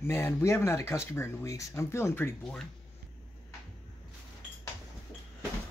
Man, we haven't had a customer in weeks. I'm feeling pretty bored.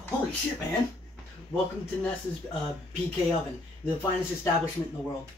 Holy shit, man. Welcome to Ness's uh, PK Oven, the finest establishment in the world.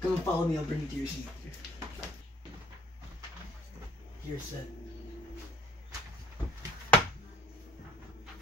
Come and follow me, I'll bring you to your seat. Here's sit.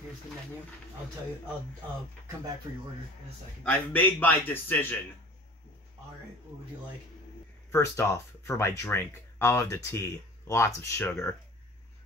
Here's the menu. I'll tell you, I'll, I'll come back for your order in a second. I've made my decision. Alright, what would you like? First off, for my drink, I'll have the tea. Lots of sugar.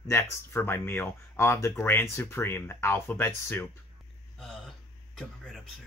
Next, for my meal, I'll have the Grand Supreme Alphabet Soup. Uh, coming right up, sir.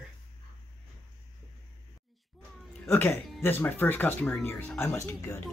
Okay, this is my first customer in years. I must do good.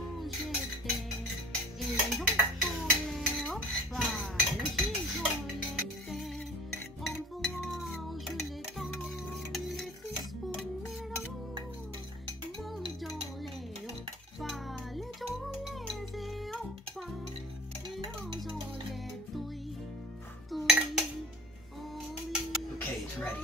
Ready.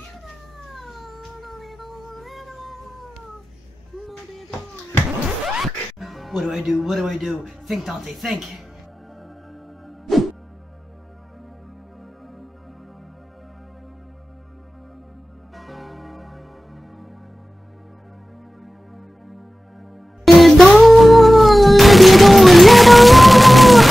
What do I do? What do I do? Think, Dante, think.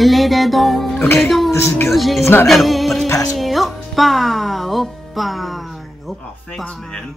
Okay, this is good. It's not edible, but it's passable. Oppa, oppa, oppa. Oh, thanks, man.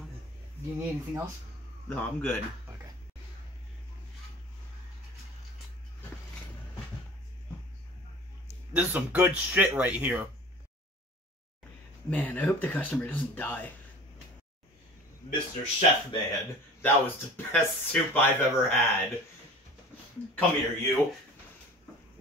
Do you need anything else? No, I'm good. Okay. This is some good shit right here. Man, I hope the customer doesn't die. Mr. Chef Man, that was the best soup I've ever had. Come here, you.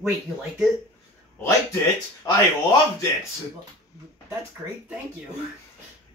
Wait, you liked it? Liked it? I loved it! Well, that's great, thank you.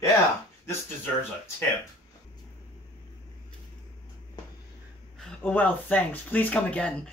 Yeah, this deserves a tip. Well, thanks. Please come again.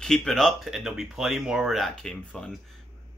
Keep it up, and there'll be plenty more where that came from.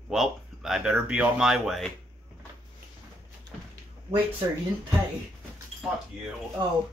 Well, I better be on my way. Wait, sir, you didn't pay. Fuck you. Oh,